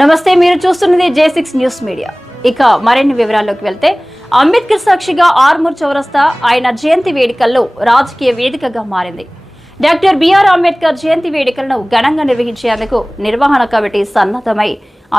నమస్తే మీరు చూస్తున్నది జే సిక్స్ న్యూస్ మీడియా ఇక మరిన్ని వివరాల్లోకి వెళ్తే అంబేద్కర్ సాక్షిగా ఆర్మూర్ చౌరస్తా ఆయన జయంతి వేడుకల్లో రాజకీయ వేదికగా మారింది. డాక్టర్ బిఆర్ అంబేద్కర్ జయంతి వేడుకలను ఘనంగా నిర్వహించేందుకు నిర్వహణ కమిటీ సన్నద్ధమై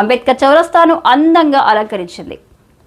అంబేద్కర్ చౌరస్తాను అందంగా అలంకరించింది.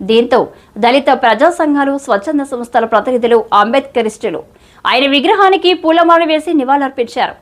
దీంతో దళిత ప్రజా సంఘాలు స్వచ్ఛంద సంస్థల ప్రతినిధులు అంబేద్కరిస్టులు ఆయన విగ్రహానికి పూలమాల వేసి నివాళులర్పించారు.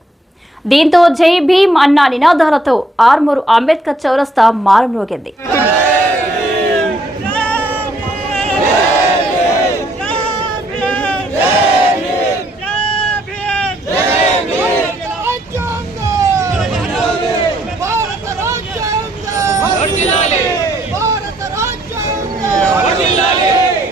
దీంతో జై భీమ్ అన్న నినాదాలతో ఆర్మూరు అంబేద్కర్ చౌరస్తా మారుమ్రోగింది.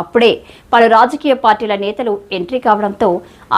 అప్పుడే పలు రాజకీయ పార్టీల నేతలు ఎంట్రీ కావడంతో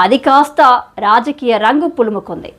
అది కాస్త రాజకీయ రంగు పులుముకుంది.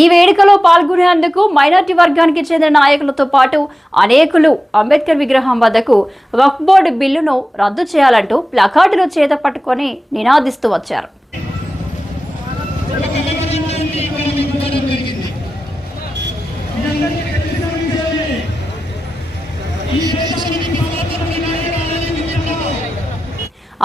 ఈ వేడుకలో పాల్గొనేందుకు మైనార్టీ వర్గానికి చెందిన నాయకులతో పాటు అనేకులు అంబేద్కర్ విగ్రహం వద్దకు వక్ఫ్ బోర్డు బిల్లును రద్దు చేయాలంటూ ప్లకార్డులు చేత పట్టుకొని నినాదిస్తూ వచ్చారు.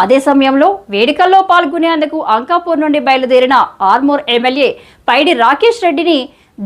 అదే సమయంలో వేడుకల్లో పాల్గొనేందుకు అంకాపూర్ నుండి బయలుదేరిన ఆర్మూర్ ఎమ్మెల్యే పైడి రాకేష్ రెడ్డిని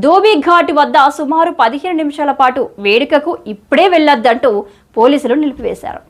ధోబీ ఘాట్ వద్ద సుమారు పదిహేను నిమిషాల పాటు వేడుకకు ఇప్పుడే వెళ్ళొద్దంటూ పోలీసులు నిలిపివేశారు.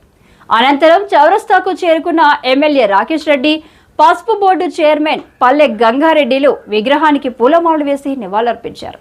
అనంతరం చౌరస్తాకు చేరుకున్న ఎమ్మెల్యే రాకేష్ రెడ్డి పసుపు బోర్డు చైర్మన్ పల్లె గంగారెడ్డిలు విగ్రహానికి పూలమాలలు వేసి నివాళులర్పించారు.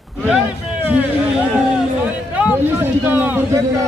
పోలీస్ అధికారులందరికీ కూడా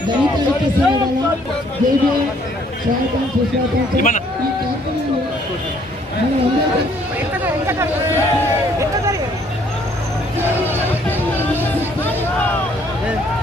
దళిత ఐక్య సంఘాల జైబీ స్వాగతం సుస్వాగతం ఈ కార్యక్రమంలో మన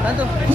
అందరికీ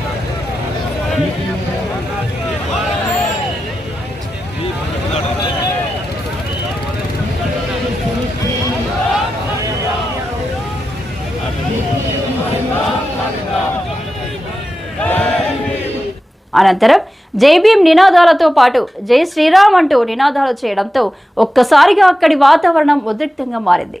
అనంతరం జై భీమ్ నినాదాలతో పాటు జై శ్రీరామ్ అంటూ నినాదాలు చేయడంతో ఒక్కసారిగా అక్కడి వాతావరణం ఉద్రిక్తంగా మారింది.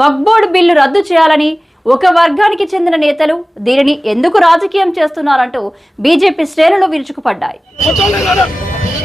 వక్బోర్డ్ బిల్లు రద్దు చేయాలని ఒక వర్గానికి చెందిన నేతలు దీనిని ఎందుకు రాజకీయం చేస్తున్నారంటూ బీజేపీ శ్రేణులు విరుచుకుపడ్డాయి.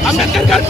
అంబేద్కర్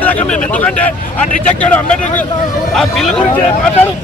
ఇప్పటిదాకా మేము ఎందుకంటే ఆ రిజెక్టెడ్ అంబేద్కర్ ఆ బిల్లు గురించి మాట్లాడు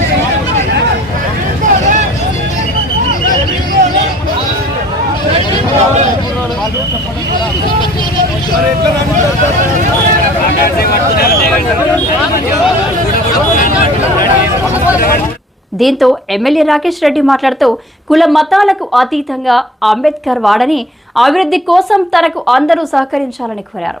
దీంతో ఎమ్మెల్యే రాకేష్ రెడ్డి మాట్లాడుతూ కుల మతాలకు అతీతంగా అంబేద్కర్ వాడని అభివృద్ధి కోసం తనకు అందరూ సహకరించాలని కోరారు.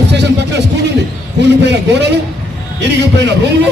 స్టేషన్ పక్కన స్కూల్ ఉంది. కూలిపోయిన గోడలు ఇరిగిపోయిన రూమ్లు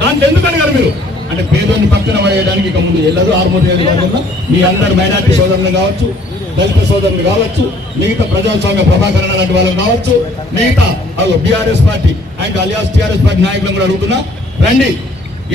దాంట్లో ఎందుకు అడిగారు మీరు? అంటే పేదోని పక్కన వేయడానికి ఇక ముందు వెళ్ళదు ఆరుమూడు నియోజకవర్గంలో మీ అందరు మైనార్టీ సోదరులు కావచ్చు దళిత సోదరులు కావచ్చు మిగతా ప్రజాస్వామ్య ప్రభాకరణ లాంటి వాళ్ళు కావచ్చు మిగతా BRS party and alias TRS party నాయకులను కూడా అడుగుతున్నా. రండి.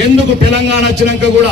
ఎందుకు తెలంగాణ వచ్చినాక కూడా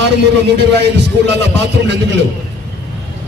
ఆరుమూరులో నూట ఇరవై ఐదు స్కూళ్ళల్లో బాత్రూమ్లు ఎందుకు లేవు?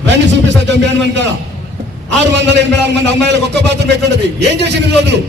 రండి చూపిస్తా చంపాను కదా ఆరు వందల ఎనభై నాలుగు మంది అమ్మాయిలకు ఒక్క బాత్రూమ్ ఎట్లుంటది? ఏం చేసింది రోజులు?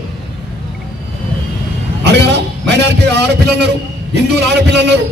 అడగరా? మైనారిటీ ఆడపిల్లలు ఉన్నారు హిందువులు ఆడపిల్లలు ఉన్నారు.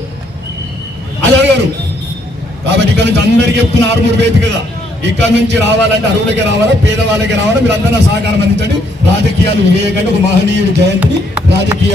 అది అడగారు. కాబట్టి ఇక్కడ నుంచి అందరికీ చెప్తున్న ఆరుమూరు వేదికగా. ఇక్కడ నుంచి రావాలంటే అరువులకి రావాలా పేదవాళ్ళకి రావాలా మీరు అందరూ సహకారం అందించండి. రాజకీయాలు వివేకంగా ఒక మహనీయుడి జయంతిని రాజకీయ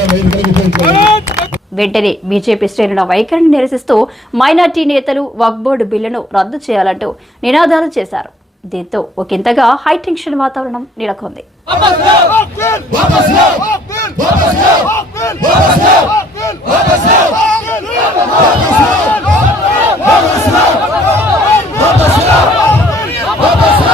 వెంటనే బీజేపీ శ్రేణుల వైఖరిని నిరసిస్తూ మైనార్టీ నేతలు వక్బోర్డు బిల్లును రద్దు చేయాలంటూ నినాదాలు చేశారు. దీంతో ఒకంతగా హైటెన్షన్ వాతావరణం నెలకొంది.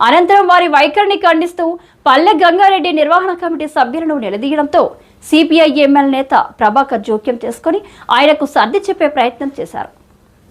అనంతరం వారి వైఖరిని ఖండిస్తూ పల్లె గంగారెడ్డి నిర్వహణ కమిటీ సభ్యులను నిలదీయడంతో సిపిఐ ఎమ్మెల్యే నేత ప్రభాకర్ జోక్యం చేసుకుని ఆయనకు సర్ది చెప్పే ప్రయత్నం చేశారు.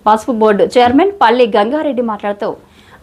పసుపు బోర్డు చైర్మన్ పల్లి గంగారెడ్డి మాట్లాడుతూ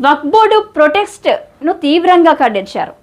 వక్ఫ్ బోర్డు ప్రొటెస్ట్ను తీవ్రంగా ఖండించారు.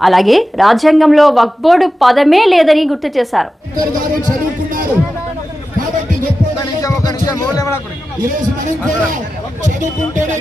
అలాగే రాజ్యాంగంలో వక్ఫ్ బోర్డు పదమే లేదని గుర్తు చేశారు. చదువుకుంటేనే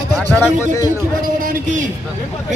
గొప్ప తూర్చిపడవడానికి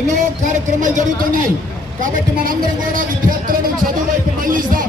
ఎన్నో కార్యక్రమాలు జరుగుతున్నాయి. కాబట్టి మనందరం కూడా విద్యార్థులను చదువు వైపు మళ్ళిస్తాం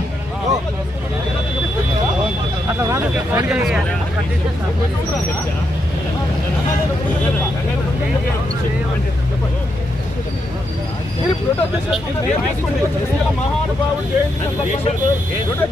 మహానుభావుడు జయంతి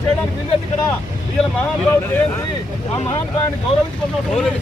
చేయడానికి ఇక్కడ వీళ్ళ మహానుభావుడు జయంతి ఆ మహానుభావుని గౌరవించుకున్నట్టు లేదు.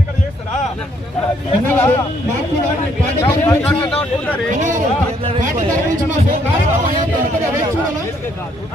ఇక్కడ చేస్తారా? అన్నగారు మాకు కూడా పార్టీ తరఫు నుంచి అన్నగారు, పార్టీ తరఫు నుంచి మా కార్యక్రమం ఏంటో కూడా వేచి ఉండాలా?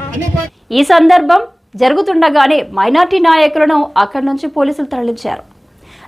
అన్ని పార్టీ ఈ సందర్భం జరుగుతుండగానే మైనార్టీ నాయకులను అక్కడి నుంచి పోలీసులు తరలించారు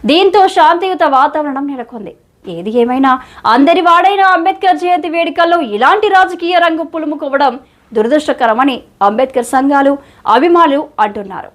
దీంతో శాంతియుత వాతావరణం నెలకొంది ఏది ఏమైనా అందరి వాడైన అంబేద్కర్ జయంతి వేడుకల్లో ఇలాంటి రాజకీయ రంగు పులుముకోవడం దురదృష్టకరమని అంబేద్కర్ సంఘాలు అభిమానులు అంటున్నారు.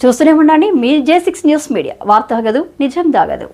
చూస్తూనే ఉండండి మీ జే సిక్స్ న్యూస్ మీడియా. వార్త ఆగదు నిజం దాగదు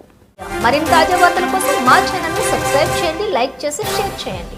మరిన్ని తాజా వార్తల కోసం మా ఛానల్ సబ్స్క్రైబ్ చేయండి లైక్ చేసి షేర్ చేయండి.